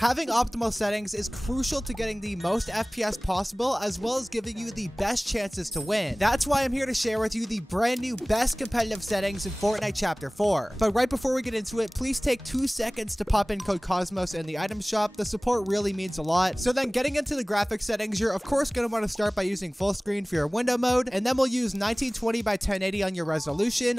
Having optimal settings is crucial to getting the most FPS possible as well as giving you the best chances to win. That's why I'm here to share with you the brand new best competitive settings in Fortnite Chapter 4. But right before we get into it, please take two seconds to pop in code COZMOS in the item shop. The support really means a lot. So then getting into the graphics settings, you're of course going to want to start by using full screen for your window mode, and then we'll use 1920 by 1080 on your resolution,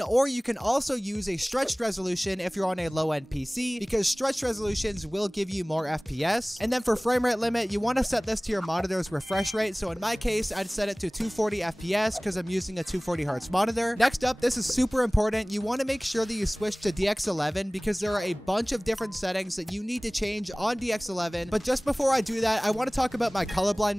or you can also use a stretched resolution if you're on a low-end PC, because stretched resolutions will give you more FPS. And then for frame rate limit, you want to set this to your monitor's refresh rate. So in my case, I'd set it to 240 FPS because I'm using a 240 Hz monitor. Next up, this is super important. You want to make sure that you switch to DX11 because there are a bunch of different settings that you need to change on DX11. But just before I do that, I want to talk about my colorblind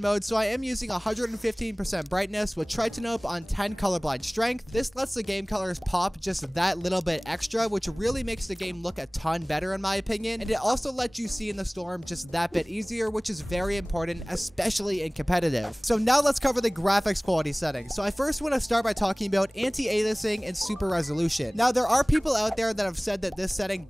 mode. So I am using 115% brightness with Tritanope on 10 colorblind strength. This lets the game colors pop just that little bit extra, which really makes the game look a ton better in my opinion. And it also lets you see in the storm just that bit easier, which is very important, especially in competitive. So now let's cover the graphics quality settings. So I first want to start by talking about anti-aliasing and super resolution. Now there are people out there that have said that this setting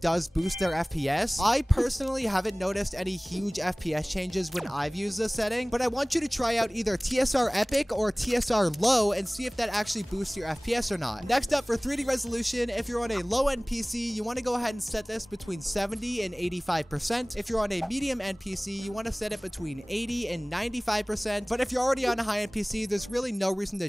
does boost their FPS. I personally haven't noticed any huge FPS changes when I've used this setting, but I want you to try out either TSR Epic or TSR Low and see if that actually boosts your FPS or not. Next up for 3D resolution, if you're on a low-end PC, you want to go ahead and set this between 70 and 85%. If you're on a medium-end PC, you want to set it between 80 and 95%. But if you're already on a high-end PC, there's really no reason to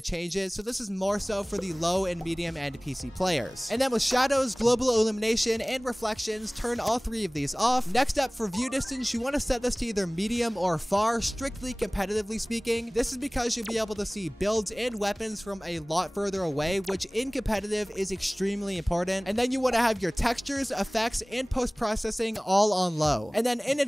change it. So this is more so for the low and medium-end PC players. And then with shadows, global illumination, and reflections, turn all three of these off. Next up for view distance, you want to set this to either medium or far, strictly competitively speaking. This is because you'll be able to see builds and weapons from a lot further away, which in competitive is extremely important. And then you want to have your textures, effects, and post-processing all on low. And then in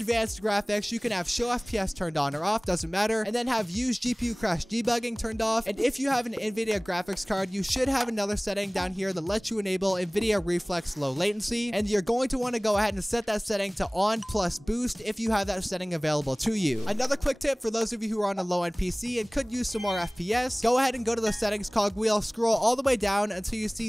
advanced graphics, you can have show FPS turned on or off, doesn't matter. And then have use GPU crash debugging turned off. And if you have an NVIDIA graphics card, you should have another setting down here that lets you enable NVIDIA Reflex low latency. And you're going to want to go ahead and set that setting to on plus boost if you have that setting available to you. Another quick tip for those of you who are on a low-end PC and could use some more FPS, go ahead and go to the settings cogwheel, scroll all the way down until you see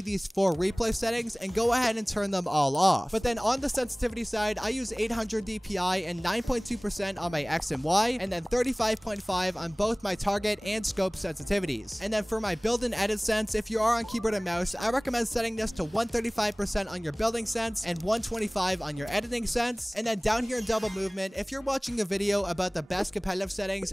these four replay settings and go ahead and turn them all off. But then on the sensitivity side, I use 800 DPI and 9.2% on my X and Y, and then 35.5 on both my target and scope sensitivities. And then for my build and edit sense, if you are on keyboard and mouse, I recommend setting this to 135% on your building sense and 125 on your editing sense. And then down here in double movement, if you're watching a video about the best competitive settings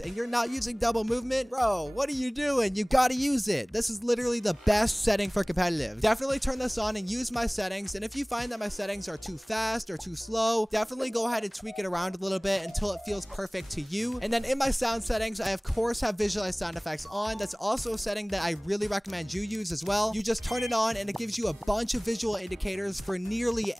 and you're not using double movement, bro, what are you doing? You gotta use it. This is literally the best setting for competitive. Definitely turn this on and use my settings. And if you find that my settings are too fast or too slow, definitely go ahead and tweak it around a little bit until it feels perfect to you. And then in my sound settings, I of course have visualized sound effects on. That's also a setting that I really recommend you use as well. You just turn it on and it gives you a bunch of visual indicators for nearly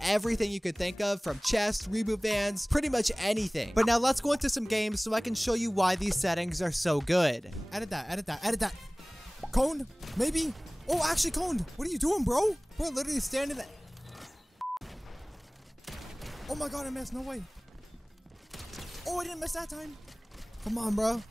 everything you could think of from chest, reboot vans, pretty much anything. But now let's go into some games so I can show you why these settings are so good. Edit that, edit that, edit that. Cone, maybe? Oh, actually, Cone, what are you doing, bro? We're literally standing there. Oh my god, I missed, no way. Oh, I didn't miss that time. Come on, bro.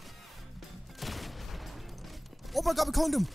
Oh my god, we coned him.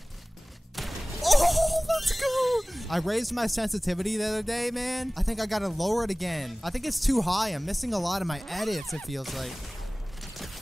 Oh, let's go. I raised my sensitivity the other day, man. I think I gotta lower it again. I think it's too high. I'm missing a lot of my edits, it feels like.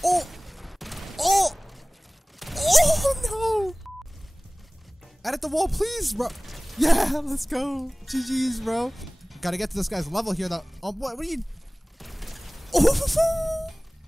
Oh! Oh! Oh, no! Edit the wall, please, bro. Yeah, let's go. GG's, bro. Gotta get to this guy's level here, though. Oh, what, what are you... Oh,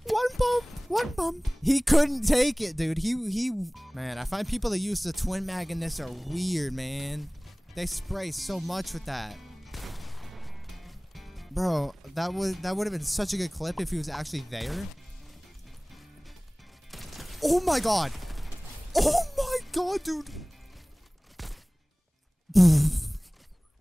one bump, one bump. He couldn't take it, dude. He, he... Man, I find people that use the twin mag in this are weird, man. They spray so much with that. Bro, that would that would have been such a good clip if he was actually there. Oh my god. Oh my god, dude.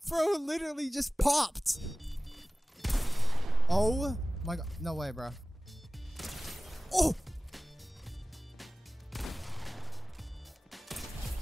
bro, literally just popped. Oh my god. No way, bro. Oh!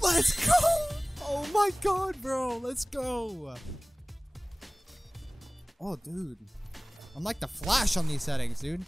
Let's go! Oh my god, bro. Let's go. Oh, dude. I'm like the flash on these settings, dude.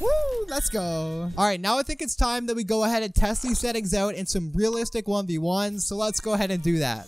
Woo, let's go. All right, now I think it's time that we go ahead and test these settings out in some realistic 1v1s. So let's go ahead and do that.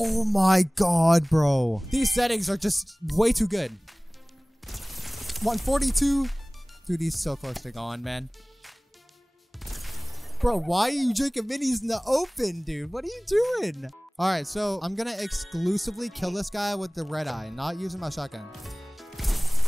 Oh my god, bro. These settings are just way too good. 142. Dude, he's so close to gone, man. Bro, why are you drinking minis in the open, dude? What are you doing? All right, so I'm gonna exclusively kill this guy with the red eye, not using my shotgun.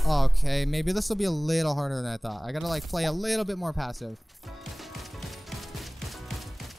Okay, maybe this will be a little harder than I thought. I gotta like play a little bit more passive.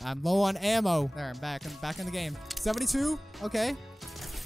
I'm low on ammo. There, I'm back. I'm back in the game. 72. Okay.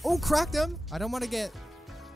Oh, cracked him. I don't want to get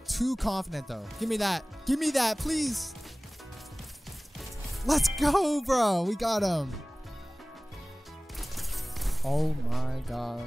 too confident though. Give me that. Give me that, please. Let's go, bro. We got him. Oh my god.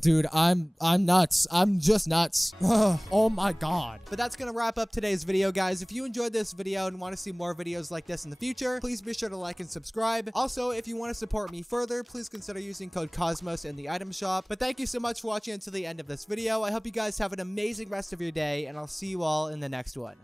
Dude, I'm I'm nuts. I'm just nuts. oh my god. But that's to wrap up today's video, guys. If you enjoyed this video and want to see more videos like this in the future, please be sure to like and subscribe. Also, if you want to support me further, please consider using code COZMOS in the item shop. But thank you so much for watching until the end of this video. I hope you guys have an amazing rest of your day, and I'll see you all in the next one.